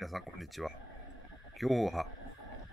皆さんこんにちは。今日は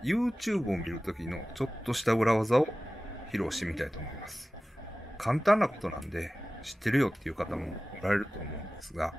YouTube を見るときのちょっとした裏技を披露してみたいと思います。簡単なことなんで知ってるよっていう方もおられると思うんですが、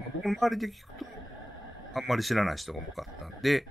まあ僕の周りで聞くとあんまり知らない人が多かったんで、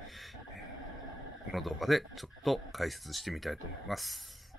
この動画でちょっと解説してみたいと思います。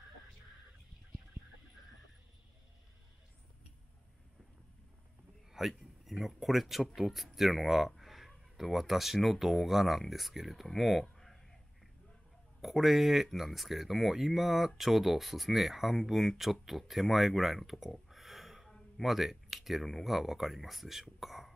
はい。今これちょっと映ってるのが、私の動画なんですけれども、これなんですけれども、今ちょうどそうですね、半分ちょっと手前ぐらいのとこまで来てるのがわかりますでしょうか。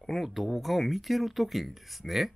この動画を見てるときにですね、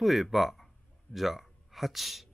例えば、じゃあ、8、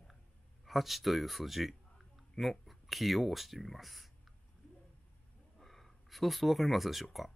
8という数字のキーを押してみます。そうするとわかりますでしょうか？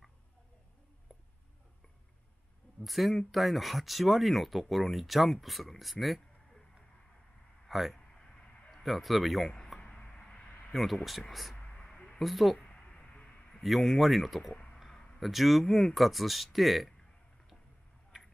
全体の8割のところにジャンプするんですね。はい。では、例えば4。4のとこ押してみます。そうすると、4割のとこ。10分割して、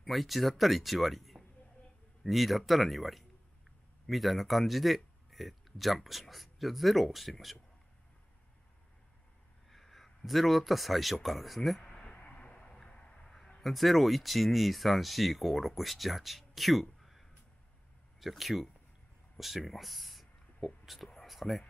まあ、1だったら1割。2だったら2割。みたいな感じで、えージャンプします。じゃあ0を押してみましょう。0だったら最初からですね。0、1、2、3、4、5、6、7、8、9。じゃあ9押してみます。お、ちょっとわかりますかね。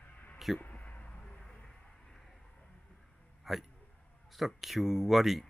9。はい。そしたら9割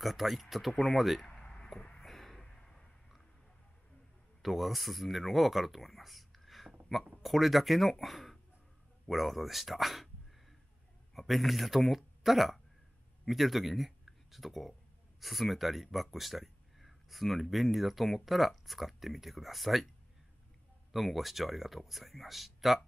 型いったところまで、動画が進んでるのがわかると思います。まあ、これだけの裏技でした。便利だと思ったら、見てるときにね、ちょっとこう、進めたり、バックしたり、するのに便利だと思ったら使ってみてください。どうもご視聴ありがとうございました。